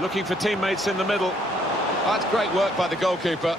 Looking for teammates in the middle. That's great work by the goalkeeper.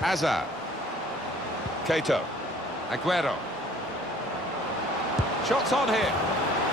Hazard. Cato. Aguero. Shots on here.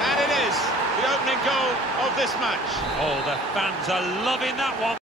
And it is the opening goal of this match. Oh, the fans are loving that one.